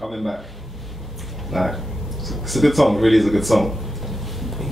coming back. Like, it's a- it's a good song. It really is a good song.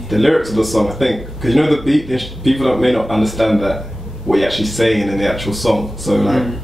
The lyrics of the song, I think, because you know the beat, there's- people that may not understand that what you're actually saying in the actual song. So like, Mm.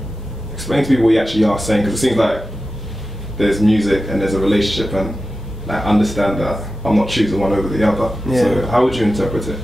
explain to me what you actually are saying, because it seems like there's music and there's a relationship, and like understand that I'm not choosing one over the other. Yeah. So how would you interpret it?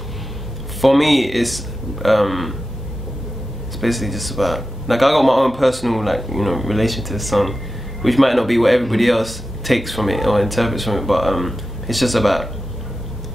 For me, it's um, it's basically just about like I got my own personal like you know relation to the song, which might not be what everybody else takes from it or interprets from it, but um, it's just about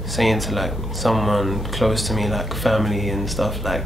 saying to like someone close to me, like family and stuff, like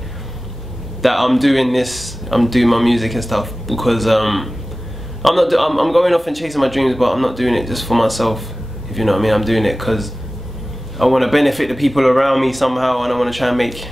that I'm doing this, I'm doing my music and stuff because um, I'm not, I'm, I'm going off and chasing my dreams, but I'm not doing it just for myself, if you know what I mean. I'm doing it because I want to benefit the people around me somehow, and I want to try and make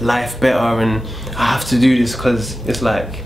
life better, and I have to do this because it's like.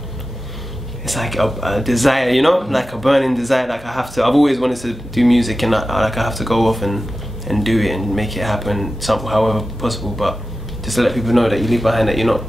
It's like a, a desire, you know, like a burning desire. Like I have to. I've always wanted to do music, and I, like I have to go off and and do it and make it happen, some, however possible. But just to let people know that you leave behind that you're not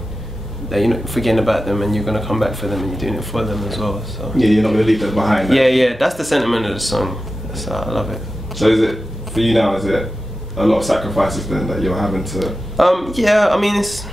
that you're not forgetting about them, and you're gonna come back for them, and you're doing it for them as well. So Yeah, you're not gonna leave that behind. yeah, yeah, that's the sentiment of the song. That's, I love it. So is it for you now? Is it a lot of sacrifices then that you're having to? Um, yeah, I mean it's.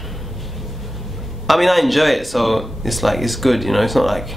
I mean I enjoy it, so it's like it's good, you know. It's not like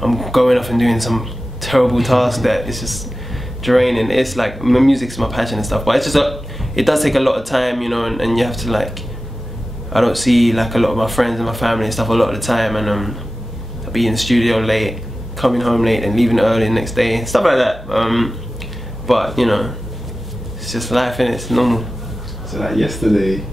I'm going off and doing some terrible task that it's just draining. It's like my music's my passion and stuff, but it's just a, it does take a lot of time, you know, and, and you have to like. I don't see like a lot of my friends and my family and stuff a lot of the time, and um, I'll be in the studio late, coming home late, and leaving early the next day, stuff like that. Um, but you know, it's just life, and it's normal. So like yesterday,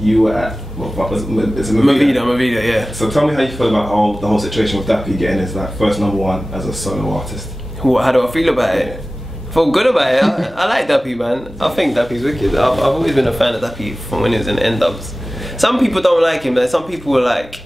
you were at what, what was? It's Mavida, Mavida, yeah. So tell me how you feel about how the whole situation with Dappy getting his like first number one as a solo artist. What, how do I feel about it? I feel good about it. I, I like Dappy, man. I think Dappy's wicked. I've, I've always been a fan of Dappy from when he was in N-Dubz. Some people don't like him, but some people are like,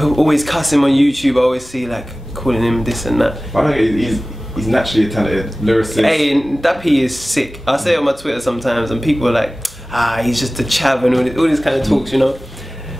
always cuss him on YouTube. I always see like calling him this and that. I think he's he's naturally a talented lyricist. Hey, and Dappy is sick. I say it on my Twitter sometimes, and people are like, ah, he's just a chav and all, this, all these kind of talks, you know.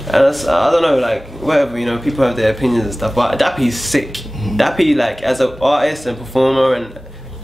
And that's, I don't know, like whatever, you know. People have their opinions and stuff, but Dappy's sick. Dappy, like as an artist and performer, and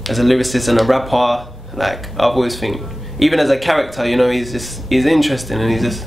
as a lyricist and a rapper, like I've always think, even as a character, you know, he's just he's interesting and he's just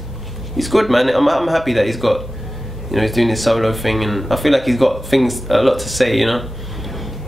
he's good, man. I'm I'm happy that he's got, you know, he's doing his solo thing, and I feel like he's got things a lot to say, you know.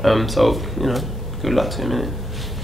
Um, so you know, good luck to him. Innit?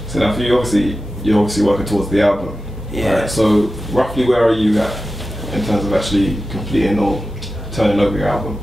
So now for you, obviously, you're obviously working towards the album. Yeah. Right, so roughly, where are you at in terms of actually completing or turning over your album?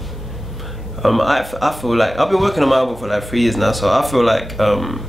Um, I, f- I feel like I've been working on my album for like three years now, so I feel like um,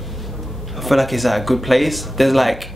I feel like it's at a good place. There's like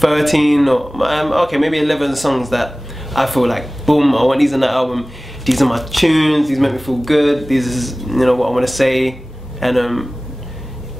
thirteen or um, okay, maybe eleven songs that I feel like boom, I want these on that album. These are my tunes. These make me feel good. These is you know what I want to say, and um,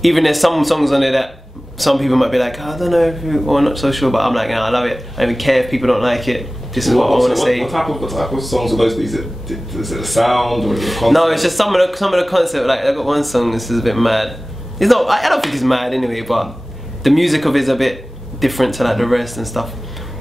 even there's some songs on there that some people might be like, I don't know if you, or not so sure, but I'm like, no, I love it. I don't even care if people don't like it. This is what, I want to say. What type of what type of songs are those? Is it is it a sound or is it a concept? No, it's just some of the some of the concept. Like I got one song. This is a bit mad. It's not. I, I don't think it's mad anyway. But the music of it is a bit different to like the rest and stuff.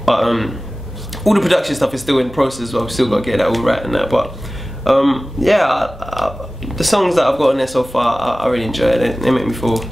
But um, all the production stuff is still in process. But I've still got to get that all right and that. But um, yeah, I, I, the songs that I've got on there so far, I, I really enjoy it. They, make me feel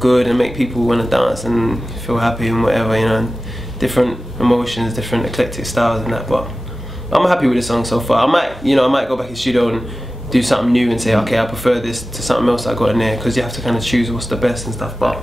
good and make people want to dance and feel happy and whatever. You know, different emotions, different eclectic styles and that. But I'm happy with the song so far. I might, you know, I might go back in studio and do something new and say, okay, I prefer this to something else I got in there because you have to kind of choose what's the best and stuff. But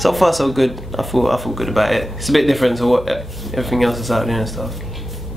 so far so good. I feel I feel good about it. It's a bit different to what everything else is out there and stuff.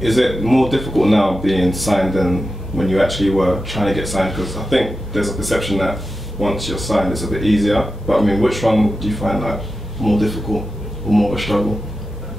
Is it more difficult now being signed than when you actually were trying to get signed? Because I think there's a perception that once you're signed, it's a bit easier. But I mean, which one do you find like more difficult or more of a struggle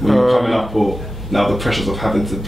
when you're Um, coming up, or now the pressures of having to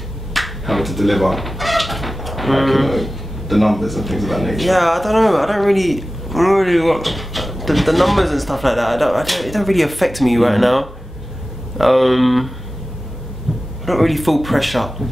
having to deliver, like, you know, the numbers and things of that nature? Yeah, I don't know. I don't really, I don't really want the, the numbers and stuff like that. I don't, I don't. It don't really affect me right now. Um, I don't really feel pressure.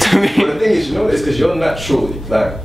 To me. But the thing is, you know, it's because you're natural. Like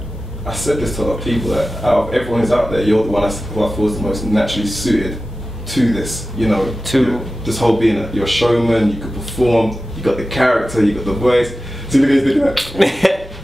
I said this to a lot of people that out of everyone who's out there, you're the one that's, who I feel is the most naturally suited to this. You know, To- this whole being a, you're a showman, you could perform, you got the character, you got the voice. See, look at this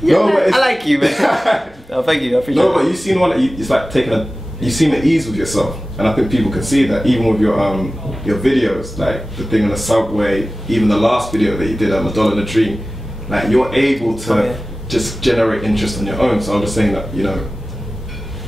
yeah, No, but man, I like you, man. oh, thank you. I appreciate No, it. but you seen one that you, it's like taking a you seem at ease with yourself, and I think people can see that even with your um your videos, like the thing on the subway, even the last video that you did, um, a dollar in a dream, like you're able to Oh, yeah. just generate interest on your own. So I'm just saying that you know,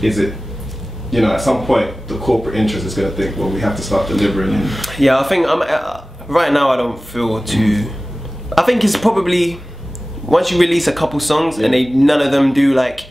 is it, you know, at some point the corporate interest is going to think, well, we have to start delivering. And, Yeah, I think I'm uh, right now. I don't feel too. I think it's probably once you release a couple songs and they none of them do like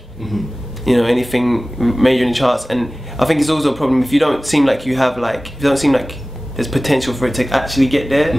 you know anything major in the charts, and I think it's also a problem if you don't seem like you have like if you don't seem like there's potential for it to actually get there.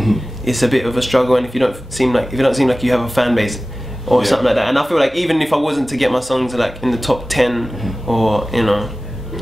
It's a bit of a struggle, and if you don't seem like if you don't seem like you have a fan base or Yeah. something like that, and I feel like even if I wasn't to get my songs like in the top 10 or you know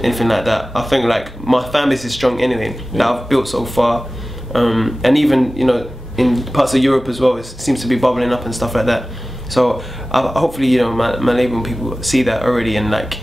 anything like that, I think like my fan base is strong anyway that I've built so far, um, and even you know in parts of Europe as well, it seems to be bubbling up and stuff like that. So I, hopefully you know my, my label people see that already and like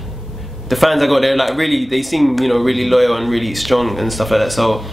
the fans I got there like really they seem you know really loyal and really strong and stuff like that. So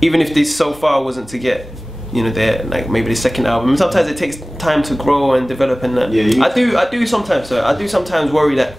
even if this so far wasn't to get you know their like maybe the second album sometimes it takes time to grow and develop and that. Yeah, I do I do sometimes so I do sometimes worry that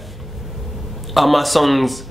are my songs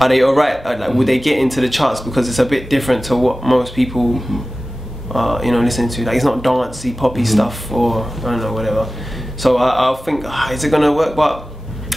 are they alright? Like would mm. they get into the charts? Because it's a bit different to what most people mm-hmm. Uh, you know listen to like it's not dancey poppy stuff or I don't know whatever. So I, I'll think ah, is it gonna work? But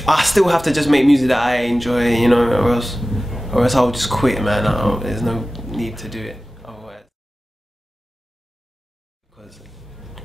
I still have to just make music that I enjoy you know or else or else I'll just quit man. I don't, there's no need to do it otherwise. Because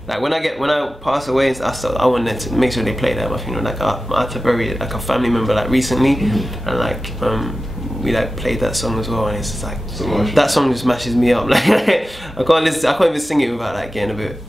like when I get when I pass away, I still, I wanted to make sure they play that at my funeral. Like I, I had to bury like a family member like recently, and like um we like played that song as well, and it's just like so that song just mashes me up. Like I can't listen, I can't even sing it without like getting a bit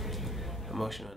emotional.